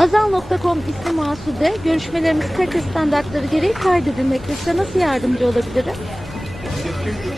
Azal.com ismi Masude. Görüşmelerimiz kalite standartları gereği kaydedilmekte. Size nasıl yardımcı olabilirim?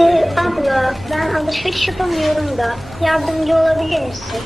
Ee, abla ben alışveriş yapamıyorum da yardımcı olabilir misin?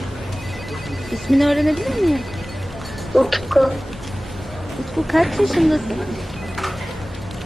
İsmini öğrenebilir miyim? Utku. Utku kaç yaşındasın?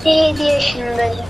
7 yaşındayım.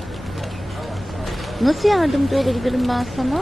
Nasıl yardımcı olabilirim ben sana?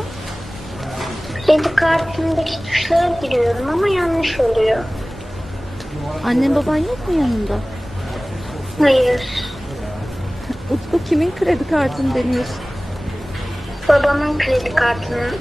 Kredi kartımdaki tuşlara giriyorum ama yanlış oluyor. Annen baban yok mu yanında? Hayır. Utku kimin kredi kartını deniyorsun? Babamın kredi kartının.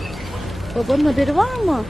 Babanın haberi var mı?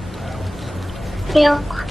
Yok.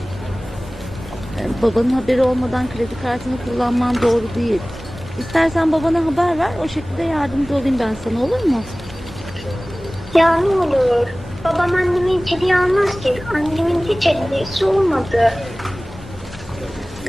Ee, babanın haberi olmadan kredi kartını kullanman doğru değil. İstersen babana haber ver, o şekilde yardımcı olayım ben sana olur mu? Ya ne olur. Babam annemin hediye almaz ki. Annemin hiç hediyesi olmadı.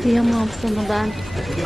Kıyamam sana ben.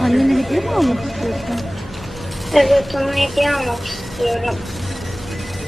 Annene hediye mi almak istiyorsun? Evet ona hediye almak istiyorum.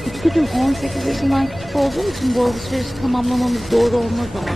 Utkucuğum 18 yaşından küçük olduğum için bu alışverişi tamamlamamız doğru olmaz ama.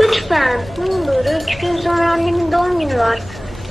Lütfen ne olur. Üç gün sonra annemin doğum günü var.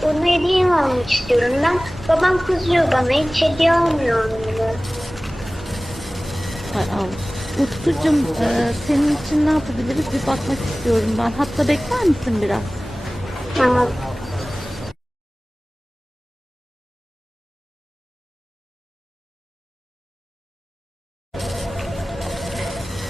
Ona hediye almak istiyorum ben. Babam kızıyor bana. Hiç hediye almıyor anneme. Hay Allah. Utkucuğum e, senin için ne yapabiliriz bir bakmak istiyorum ben. Hatta bekler misin biraz? Ama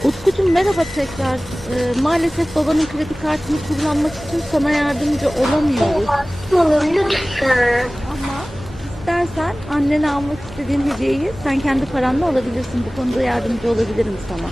Utkucuğum merhaba tekrar. E, maalesef babanın kredi kartını kullanmak için sana yardımcı olamıyoruz. olur lütfen. Ama istersen annene almak istediğin hediyeyi sen kendi paranla alabilirsin. Bu konuda yardımcı olabilirim sana.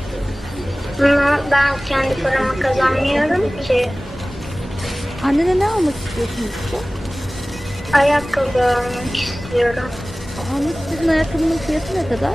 Ama ben kendi paramı kazanmıyorum ki. Annene ne almak istiyorsun Utku? Ayakkabı almak istiyorum. Almak istediğin ayakkabının fiyatı ne kadar?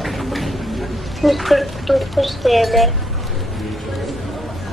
149 TL.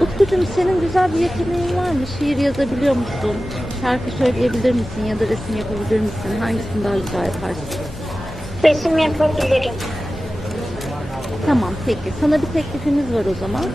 Utkucuğum senin güzel bir yeteneğin var mı? Şiir yazabiliyor musun? Şarkı söyleyebilir misin ya da resim yapabilir misin? Hangisini daha güzel yaparsın? Resim yapabilirim. Tamam peki. Sana bir teklifimiz var o zaman.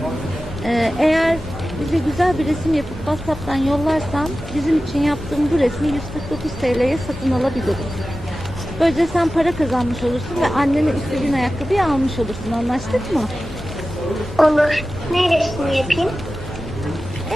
Ee, eğer bize güzel bir resim yapıp WhatsApp'tan yollarsan bizim için yaptığım bu resmi 149 TL'ye satın alabiliriz. Böylece sen para kazanmış olursun ve annene istediğin ayakkabıyı almış olursun. Anlaştık mı? Olur. Ne resmi yapayım?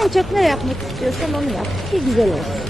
En çok ne yapmak istiyorsan onu yap ki güzel olsun.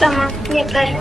Tamam yaparım.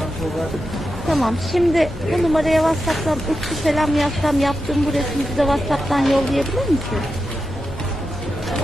Tamam şimdi bu numaraya WhatsApp'tan Utku selam yazsam yaptığım bu resmi bize WhatsApp'tan yollayabilir misin?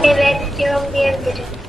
Evet yollayabilirim.